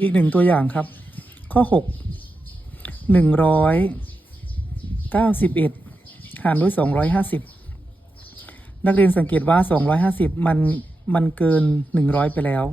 อีกหนึ่งตัวอย่างครับ ข้อหกหนึ่งร้อยเก้าสิบเอ็ดหารด้วยสองร้อยห้าสิบนักเรียนสังเกตว่าสองร้อยห้าสิบมันมันเกินหนึ่งร้อยไปแล้ว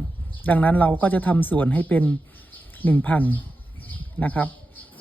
ดังนั้นเราก็จะทำส่วนให้เป็นหนึ่งพันนะครับ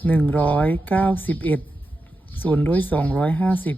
หนึ่งร้อยเก้าสิบเอ็ดส่วนด้วยสองร้อยห้าสิบ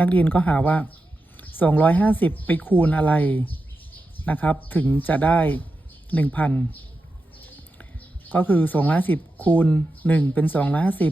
นักเรียนก็หาว่าสองร้อยห้าสิบไปคูณอะไรนะครับ ถึงจะได้หนึ่งพัน ก็คือ 250คูณ1 เป็น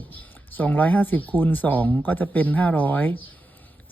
250 250คูณ2ก็จะเป็น 500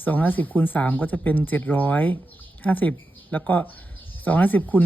250คูณ3ก็จะเป็น 750 แล้วก็ 250คูณ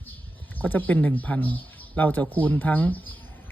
4ก็จะเป็น 1,000 เราจะคูณทั้ง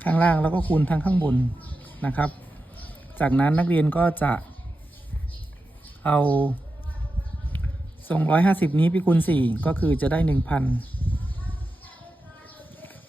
ข้างล่างแล้วก็คูณทั้งข้างบนนะครับ จากนั้นนักเรียนก็จะเอา 250 นี้ไปคูณ 4 ก็คือจะได้ 1,000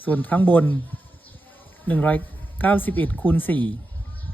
ส่วนข้างบน 191คูณ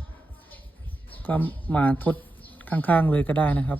4ก็มาทดข้างๆเลยก็ได้นะครับ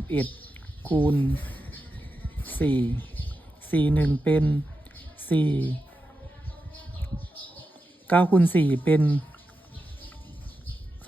191คูณ4 4 1เป็น4 9คูณ4เป็น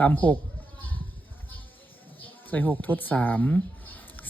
36ใส่6ทด3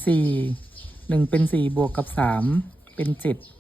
4 1เป็น4บวกกับ3เป็น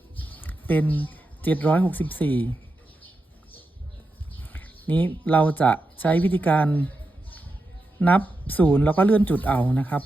7เป็น 764นี้เราจะใช้วิธีการนับศูนย์แล้วก็เลื่อนจุดเอานะครับ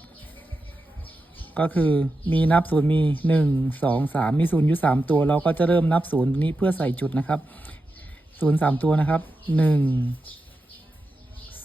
ก็คือมีนับศูนย์มี1 2 3มีศูนย์อยู่3ตัว เราก็จะเริ่มนับศูนย์นี้เพื่อใส่จุดนะครับศูนย์สามตัวนะครับ1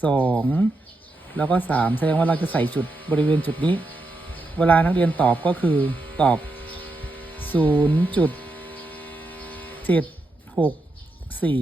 2แล้วก็3แสดงว่าเราจะใส่จุดบริเวณจุดนี้ เวลานักเรียนตอบก็คือตอบ0จุด เจ็ดหกสี่